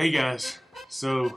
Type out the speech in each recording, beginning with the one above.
Hey guys, so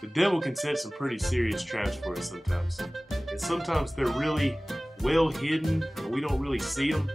the devil can set some pretty serious traps for us sometimes. And sometimes they're really well hidden and we don't really see them.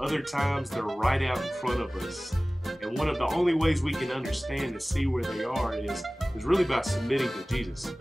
Other times they're right out in front of us. And one of the only ways we can understand and see where they are is, is really by submitting to Jesus.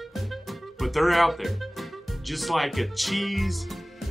But they're out there. Just like a cheese,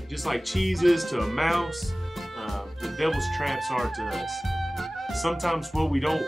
just like cheeses to a mouse, uh, the devil's traps are to us. Sometimes what we don't,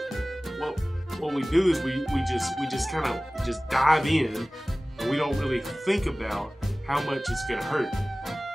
what what we do is we, we just we just kind of just dive in and we don't really think about how much it's going to hurt.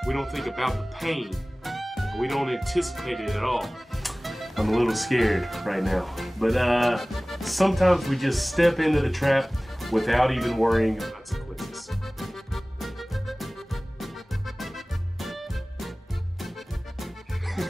We don't think about the pain. We don't anticipate it at all. I'm a little scared right now. But uh, sometimes we just step into the trap without even worrying about consequences.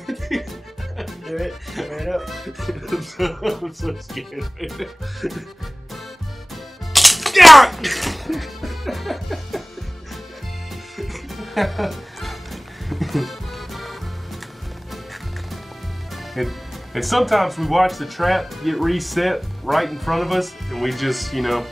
Do it. Right up. I'm, so, I'm so scared right now. Yeah! and, and sometimes we watch the trap get reset right in front of us, and we just, you know,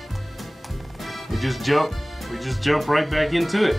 we just jump, we just jump right back into it.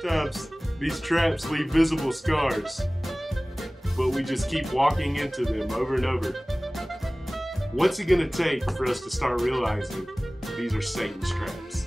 Sometimes these traps leave visible scars, but we just keep walking into them over and over. What's it gonna take for us to start realizing these are Satan's traps?